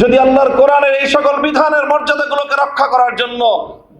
যদি আল্লাহর কোরআনের এই সকল বিধানের মর্যাদাগুলোকে রক্ষা করার জন্য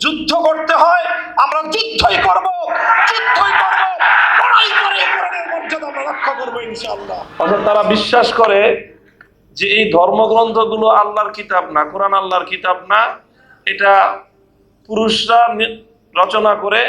যুদ্ধ করতে হয়, আমরা যুদ্ধই করব যুদ্ধই করব, লড়াই করে কোরআনের মর্যাদা আমরা রক্ষা করব ইনশাআল্লাহ। অর্থাৎ তারা বিশ্বাস করে যে এই ধর্মগ্রন্থগুলো আল্লাহর কিতাব না, কোরআন আল্লাহর কিতাব না, এটা পুরুষরা রচনা করে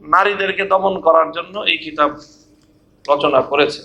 নারীদেরকে দমন করার জন্য এই কিতাব রচনা করেছে।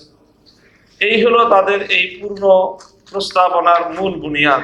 এই হলো তাদের এই পূর্ণ প্রস্তাবনার মূল বুনিয়াদ।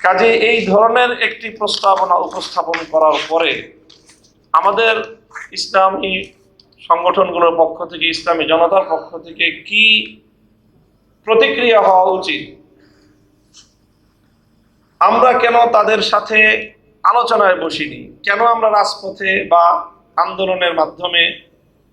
কাজে এই ধরনের একটি প্রস্তাবনা উপস্থাপন করার পরে আমাদের ইসলামী সংগঠনগুলোর পক্ষ থেকে, ইসলামী জনতার পক্ষ থেকে কি প্রতিক্রিয়া হওয়া উচিত? আমরা কেন তাদের সাথে আলোচনায় বসিনি? কেন আমরা রাজপথে বা আন্দোলনের মাধ্যমে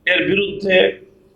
এর বিরুদ্ধে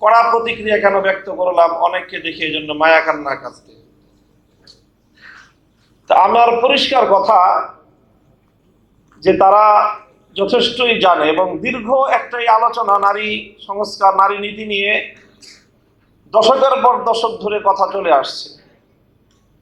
কড়া প্রতিক্রিয়া কেন ব্যক্ত করলাম? অনেককে দেখে এই জন্য মায়া কান্না কাঁদতে তা আমার পরিষ্কার কথা যে তারা যথেষ্টই জানে এবং দীর্ঘ একটাই আলোচনা, নারী সংস্কার, নারী নীতি নিয়ে দশকের পর দশক ধরে কথা চলে আসছে।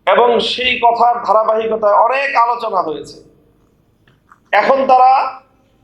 এবং সেই কথার ধারাবাহিকতায় অনেক আলোচনা হয়েছে। এখন তারা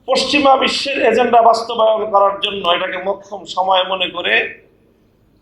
পশ্চিমা বিশ্বের এজেন্ডা বাস্তবায়ন করার জন্য এটাকে মোক্ষম সময় মনে করে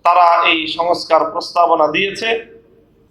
তারা এই সংস্কার প্রস্তাবনা দিয়েছে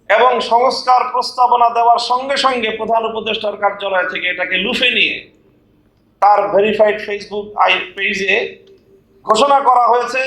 এবং সংস্কার প্রস্তাবনা দেওয়ার সঙ্গে সঙ্গে প্রধান উপদেষ্টার কার্যালয় থেকে এটাকে লুফে নিয়ে তার ভেরিফাইড ফেসবুক আই পেজে ঘোষণা করা হয়েছে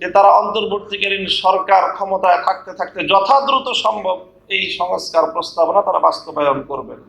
যে তারা অন্তর্বর্তীকালীন সরকার ক্ষমতায় থাকতে থাকতে যথাদ্রুত সম্ভব এই সংস্কার প্রস্তাবনা তারা বাস্তবায়ন করবেন।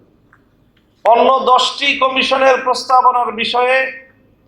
অন্য দশটি কমিশনের প্রস্তাবনার বিষয়ে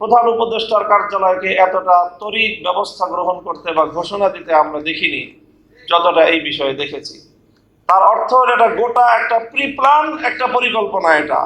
প্রধান উপদেষ্টার কার্যালয়কে এতটা তড়িৎ ব্যবস্থা গ্রহণ করতে বা ঘোষণা দিতে আমরা দেখিনি, যতটা এই বিষয়ে দেখেছি। তার অর্থ এটা গোটা একটা প্রি প্ল্যান একটা পরিকল্পনা এটা।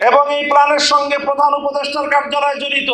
এবং এই প্ল্যানের সঙ্গে প্রধান উপদেষ্টার কার্যালয় জড়িত।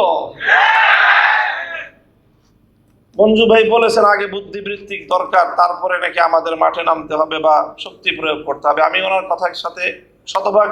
মঞ্জু ভাই বলেছেন, আগে বুদ্ধিবৃত্তিক দরকার, তারপরে নাকি আমাদের মাঠে নামতে হবে বা শক্তি প্রয়োগ করতে হবে। আমি ওনার কথার সাথে শতভাগ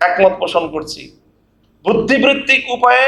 একমত পোষণ করছি। বুদ্ধিবৃত্তিক উপায়ে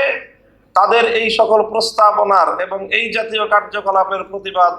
তাদের এই সকল প্রস্তাবনার এবং এই জাতীয় কার্যকলাপের প্রতিবাদ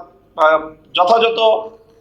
যথাযথ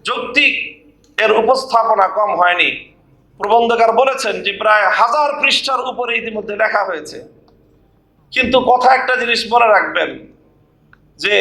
যৌক্তিক এর উপস্থাপনা কম হয়নি। প্রবন্ধকার বলেছেন যে, প্রায় হাজার পৃষ্ঠার উপরে ইতিমধ্যে লেখা হয়েছে। কিন্তু কথা একটা জিনিস মনে রাখবেন, যে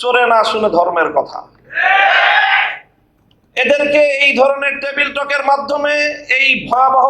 চোরে না শুনে ধর্মের কথা। এদেরকে এই ধরনের টেবিল টকের মাধ্যমে এই ভয়াবহ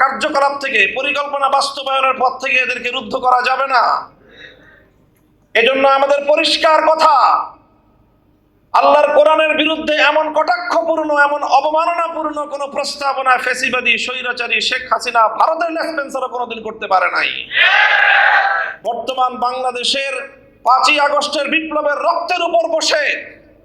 কার্যকলাপ থেকে, পরিকল্পনা বাস্তবায়নের পথ থেকে এদেরকে রুদ্ধ করা যাবে না। এজন্য আমাদের পরিষ্কার কথা, আল্লাহর কোরআনের বিরুদ্ধে এমন কটাক্ষপূর্ণ, এমন অবমাননাপূর্ণ কোনো প্রস্তাবনা ফেসিবাদী, স্বৈরাচারী শেখ হাসিনা ভারতের লেসপেন্সারও কোনোদিন করতে পারে নাই। বর্তমান বাংলাদেশের পাঁচই আগস্টের বিপ্লবের রক্তের উপর বসে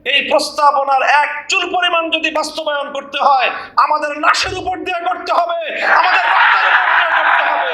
এই প্রস্তাবনার এক চুল পরিমাণ যদি বাস্তবায়ন করতে হয়, আমাদের লাশের উপর দিয়ে করতে হবে, আমাদের রক্তের উপর দিয়ে করতে হবে।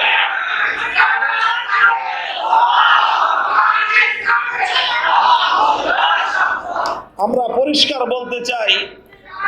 আমরা পরিষ্কার বলতে চাই,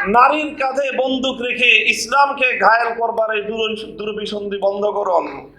নারীর কাঁধে বন্দুক রেখে ইসলামকে ঘায়েল করবার এই দূর- দুরভিসন্ধি বন্ধ করুন।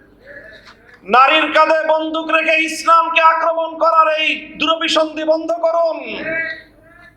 নারীর কাঁধে বন্দুক রেখে ইসলামকে আক্রমণ করার এই দুরভিসন্ধি বন্ধ করুন।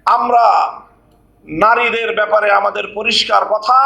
আমরা নারীদের ব্যাপারে আমাদের পরিষ্কার কথা,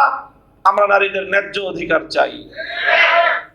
আমরা নারীদের ন্যায্য অধিকার চাই।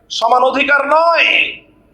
সমান অধিকার নয়,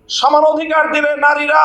সমান অধিকার দিলে নারীরা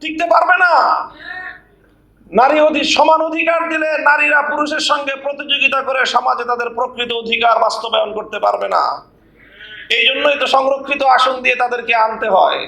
টিকতে পারবে না। নারী অধি, সমান অধিকার দিলে নারীরা পুরুষের সঙ্গে প্রতিযোগিতা করে সমাজে তাদের প্রকৃত অধিকার বাস্তবায়ন করতে পারবে না। এই জন্যই তো সংরক্ষিত আসন দিয়ে তাদেরকে আনতে হয়।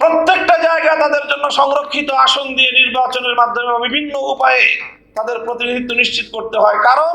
প্রত্যেকটা জায়গায় তাদের জন্য সংরক্ষিত আসন দিয়ে নির্বাচনের মাধ্যমে বিভিন্ন উপায়ে তাদের প্রতিনিধিত্ব নিশ্চিত করতে হয়। কারণ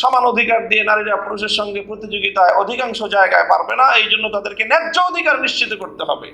সমান অধিকার দিয়ে নারীরা পুরুষের সঙ্গে প্রতিযোগিতায় অধিকাংশ জায়গায় পারবে না, এই জন্য তাদেরকে ন্যায্য অধিকার নিশ্চিত করতে হবে।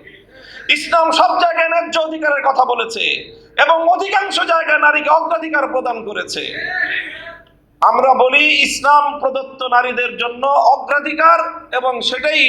ইসলাম সব জায়গায় ন্যায্য অধিকারের কথা বলেছে এবং অধিকাংশ জায়গায় নারীকে অগ্রাধিকার প্রদান করেছে। আমরা বলি, ইসলাম প্রদত্ত নারীদের জন্য অগ্রাধিকার এবং সেটাই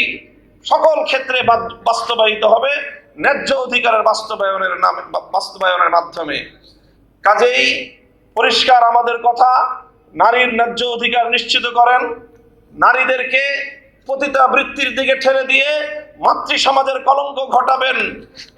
সকল ক্ষেত্রে বাস্তবায়িত হবে। ন্যায্য অধিকারের বাস্তবায়নের নামে, বাস্তবায়নের মাধ্যমে। কাজেই পরিষ্কার আমাদের কথা, নারীর ন্যায্য অধিকার নিশ্চিত করেন। নারীদেরকে পতিতা বৃত্তির দিকে ঠেলে দিয়ে মাতৃ সমাজের কলঙ্ক ঘটাবেন।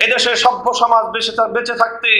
এদেশে সভ্য সমাজ বেঁচে বেঁচে থাকতে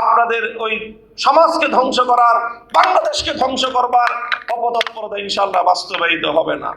আপনাদের ওই সমাজকে ধ্বংস করার, বাংলাদেশকে ধ্বংস করবার অপতৎপরতা ইনশাল্লাহ বাস্তবায়িত হবে না।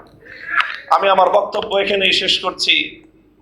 আমি আমার বক্তব্য এখানেই শেষ করছি।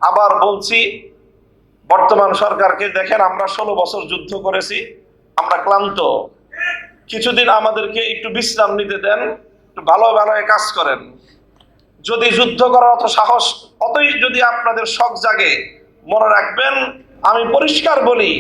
আবার বলছি বর্তমান সরকারকে দেখেন, আমরা ষোলো বছর যুদ্ধ করেছি, আমরা ক্লান্ত। কিছুদিন আমাদেরকে একটু বিশ্রাম নিতে দেন, একটু ভালো ভালো কাজ করেন। যদি যুদ্ধ করার অত সাহস, অতই যদি আপনাদের শখ জাগে, মনে রাখবেন, আমি পরিষ্কার বলি,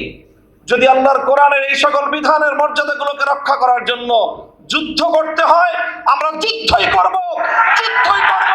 যদি আল্লাহর কোরআনের এই সকল বিধানের মর্যাদাগুলোকে রক্ষা করার জন্য যুদ্ধ করতে হয়, আমরা যুদ্ধই করব যুদ্ধই করব,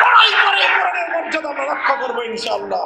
লড়াই করে কোরআনের মর্যাদা আমরা রক্ষা করব ইনশাআল্লাহ।